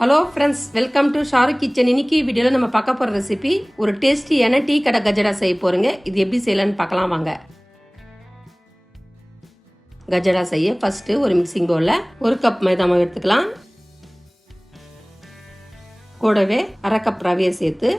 Hello friends welcome to Shahrukh kitchen இன்னைக்கு வீடியோவில் நம்ம பார்க்க போகிற ரெசிபி ஒரு டேஸ்டியான டீ கடை கஜடா செய்ய போகிறோங்க இது எப்படி செய்யலான்னு பார்க்கலாம் வாங்க. கஜடா செய்ய ஃபஸ்ட்டு ஒரு மிக்சிங் பவுலில் ஒரு கப் மைதா மாவு எடுத்துக்கலாம். கூடவே அரை கப் ரவையை சேர்த்து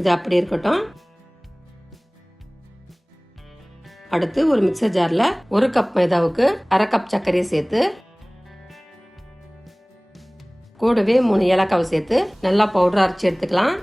இது அப்படி இருக்கட்டும். அடுத்து ஒரு மிக்சர் ஜாரில் ஒரு கப் மைதாவுக்கு அரை கப் சர்க்கரையை சேர்த்து கூடவே மூணு ஏலக்காவை சேர்த்து நல்லா பவுடர் அரைச்சி எடுத்துக்கலாம்.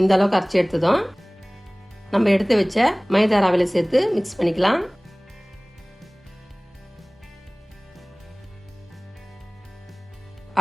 இந்த அளவுக்கு அரைச்சி எடுத்ததும் நம்ம எடுத்து வச்ச மைதா ரவையில் சேர்த்து மிக்ஸ் பண்ணிக்கலாம்.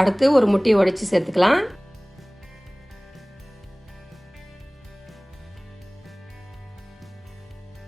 அடுத்து ஒரு முட்டையை உடைச்சி சேர்த்துக்கலாம்.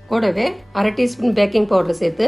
கூடவே அரை டீஸ்பூன் பேக்கிங் பவுடர் சேர்த்து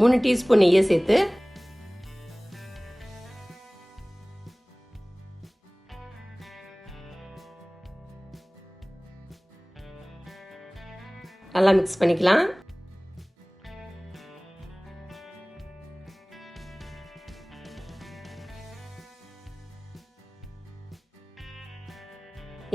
மூணு டீஸ்பூன் நெய்யை சேர்த்து நல்லா மிக்ஸ் பண்ணிக்கலாம்.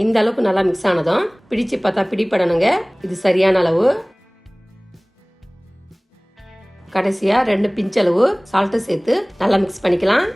இந்த அளவுக்கு நல்லா மிக்ஸ் ஆனதும் பிடிச்சு பார்த்தா பிடிப்படணுங்க இது சரியான அளவு. கடைசியாக ரெண்டு பிஞ்சளவு சால்ட்டு சேர்த்து நல்லா மிக்ஸ் பண்ணிக்கலாம்.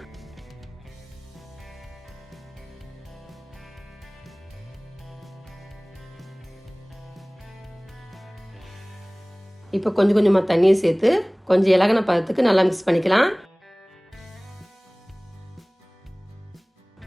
இப்போ கொஞ்சம் கொஞ்சமாக தண்ணியை சேர்த்து கொஞ்சம் இலகன பதத்துக்கு நல்லா மிக்ஸ் பண்ணிக்கலாம்.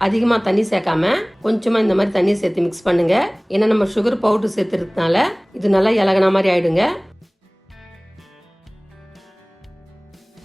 அதிகமாக தண்ணி சேர்க்காம கொஞ்சமாக இந்த மாதிரி தண்ணியை சேர்த்து மிக்ஸ் பண்ணுங்க. ஏன்னா நம்ம சுகர் பவுடர் சேர்த்துறதுனால இது நல்லா இலகன மாதிரி ஆயிடுங்க.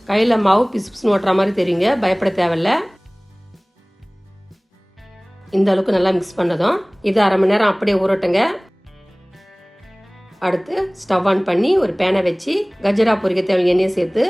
கையில் மாவு பிசு பிசுன்னு ஓட்டுற மாதிரி தெரியுங்க. பயப்பட தேவையில்ல. இந்த அளவுக்கு நல்லா மிக்ஸ் பண்ணதும். இது அரை மணி நேரம் அப்படியே ஊறட்டுங்க அடுத்து ஸ்டவ் ஆன் பண்ணி ஒரு பேனை வச்சு கஜரா பொரிக்க தேவை எண்ணெயை சேர்த்து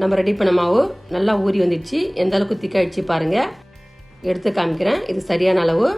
நம்ம ரெடி பண்ண மாவு நல்லா ஊறி வந்துடுச்சு. எந்த அளவுக்கு திக்காயிடுச்சு பாருங்கள் எடுத்து காமிக்கிறேன். இது சரியான அளவு.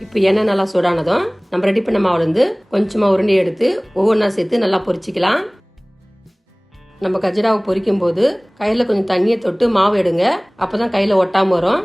இப்போ எண்ணெய் நல்லா சூடானதும் நம்ம ரெடி பண்ண மாவுலேருந்து கொஞ்சமாக உருண்டை எடுத்து ஒவ்வொன்றா சேர்த்து நல்லா பொரிச்சிக்கலாம். நம்ம கஜராவை பொரிக்கும் போது கையில் கொஞ்சம் தண்ணியை தொட்டு மாவு எடுங்க. அப்போ தான் கையில் ஒட்டாமல் வரும்.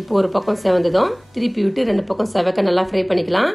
இப்போ ஒரு பக்கம் செவந்ததும் திருப்பி விட்டு ரெண்டு பக்கம் செவக்க நல்லா ஃப்ரை பண்ணிக்கலாம்.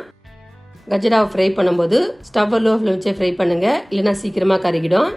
கஜராவை ஃப்ரை பண்ணும்போது ஸ்டவ்வை லோ ஃப்ளேம் வச்சே ஃப்ரை பண்ணுங்கள் இல்லைன்னா சீக்கிரமாக கருகிடும்.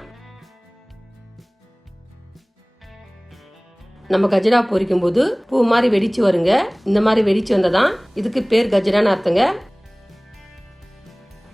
நம்ம கஜரா பொரிக்கும் போது பூ மாதிரி வெடிச்சு வருங்க. இந்த மாதிரி வெடிச்சு வந்ததான் இதுக்கு பேர் கஜரான்னு அர்த்தங்க.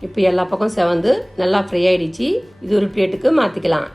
இப்போ எல்லா பக்கம் செவந்து நல்லா ஃப்ரை ஆயிடுச்சு. இது ஒரு பிளேட்டுக்கு மாற்றிக்கலாம்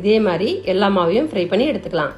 இதே மாதிரி எல்லா மாவையும் ஃப்ரை பண்ணி எடுத்துக்கலாம்.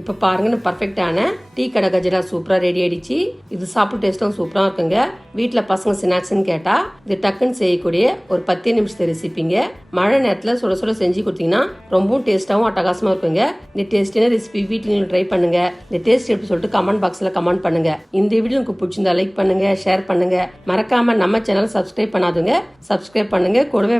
இப்போ பாருங்கன்னு பர்ஃபெக்டான டீ கடை கஜரா சூப்பராக ரெடி ஆயிடுச்சு. இது சாப்பிட்டு டேஸ்ட்டும் சூப்பராக இருக்குங்க. வீட்டில் பசங்க ஸ்நாக்ஸ்னு கேட்டால் இது டக்குன்னு செய்யக்கூடிய ஒரு பத்து நிமிஷத்து ரெசிப்பிங்க மழை நேரத்தில் சுட சுட செஞ்சு கொடுத்தீங்கன்னா ரொம்பவும் டேஸ்ட்டாகவும் அட்டகாசமாக இருக்குங்க. இந்த டேஸ்டியான ரெசிபி வீட்டில் ட்ரை பண்ணுங்க. இந்த டேஸ்ட் எப்படி சொல்லிட்டு கமெண்ட் பாக்ஸில் கமெண்ட் பண்ணுங்க. இந்த வீடியோ உங்களுக்கு பிடிச்சிருந்தா லைக் பண்ணுங்க ஷேர் பண்ணுங்க. மறக்காம நம்ம சேனல் சப்ஸ்கிரைப் பண்ணாதுங்க சப்ஸ்கிரைப் பண்ணுங்க. கூடவே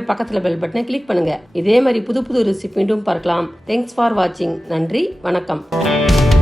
பக்கத்தில் பெல் பட்டனை கிளிக் பண்ணுங்க. இதே மாதிரி புது புது ரெசிபி மீண்டும் பார்க்கலாம். தேங்க்ஸ் ஃபார் வாட்சிங் நன்றி வணக்கம். Bye.